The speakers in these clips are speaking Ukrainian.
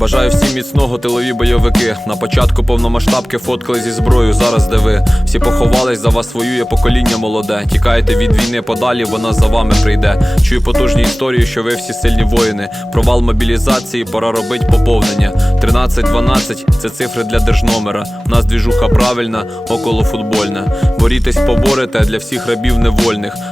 Бажаю всім міцного тилові бойовики. На початку повномасштабки фоткали зі зброєю. Зараз де ви всі поховались, за вас воює покоління молоде. Тікаєте від війни подалі, вона за вами прийде. Чую потужні історії, що ви всі сильні воїни. Провал мобілізації, пора робить поповнення. 13-12 – це цифри для держномера. У нас двіжуха правильна, около футбольна. Борітесь, поборете для всіх рабів невольних.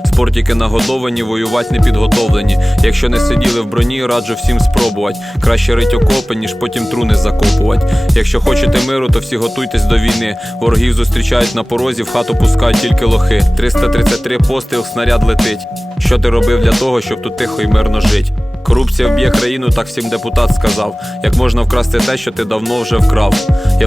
Спортики нагодовані, воювати не підготовлені. Якщо не сиділи в броні, раджу всім спробувати. Краще рить окопи, ніж потім труни закопувати. Якщо хочете миру, то всі готуйтесь до війни. Ворогів зустрічають на порозі, в хату пускають тільки лохи. 333 постріл, снаряд летить. Що ти робив для того, щоб тут тихо і мирно жить? Корупція вб'є країну, так всім депутат сказав. Як можна вкрасти те, що ти давно вже вкрав? Я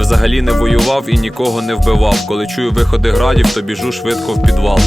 взагалі не воював і нікого не вбивав. Коли чую виходи градів, то біжу швидко в підвал.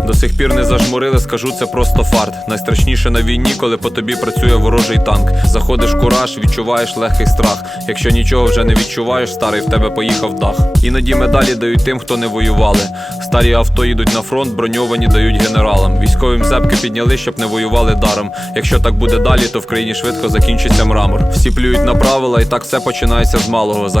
До сих пір не зажмурили, скажу це просто фарт. Найстрашніше на війні, коли по тобі працює ворожий танк. Заходиш кураж, відчуваєш легкий страх. Якщо нічого вже не відчуваєш, старий в тебе поїхав дах. Іноді медалі дають тим, хто не воювали. Старі авто їдуть на фронт, броньовані дають генералам. Військовим зепки підняли, щоб не воювали даром. Якщо так буде далі, то в країні швидко закінчиться мрамор. Всі плюють на правила, і так все починається з малого. За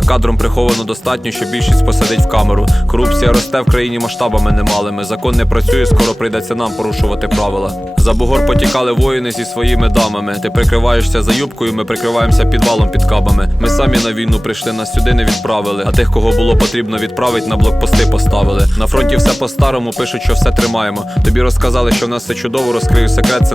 кадром приховано достатньо, щоб більшість посадить в камеру. Корупція росте в країні масштабами немалими. Закон не працює, скоро прийдеться нам порушувати правила. За бугор потікали воїни зі своїми дамами. Ти прикриваєшся за юбкою, ми прикриваємося підвалом під кабами. Самі на війну прийшли, нас сюди не відправили. А тих, кого було потрібно відправити, на блокпости поставили. На фронті все по-старому пишуть, що все тримаємо. Тобі розказали, що в нас все чудово, розкрию секрет, це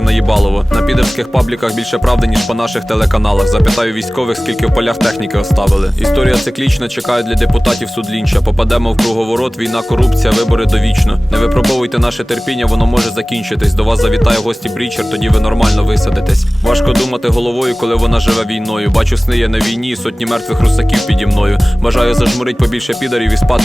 наїбалово. На підерських пабліках більше правди, ніж по наших телеканалах. Запитаю військових, скільки в полях техніки оставили. Історія циклічна, чекає для депутатів суд лінча. Попадемо в круговорот, війна, корупція, вибори довічно. Не випробовуйте наше терпіння, воно може закінчитись. До вас завітає гості Брічер, тоді ви нормально висадитесь. Важко думати головою, коли вона живе війною. Бачу сни є на війні, і сотні мертвих русаків піді мною. Бажаю зажмурить побільше підарів і спати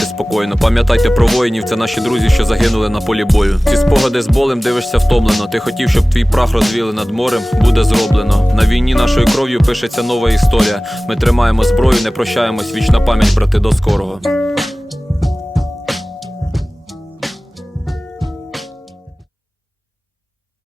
спокійно. Пам'ятайте про воїнів, це наші друзі, що загинули на полі бою. Ці спогади з болем дивишся втомлено. Ти хотів, щоб твій прах розвіли над морем, буде зроблено. На війні нашою кров'ю пишеться нова історія. Ми тримаємо зброю, не прощаємось. Вічна пам'ять, брати, до скорого.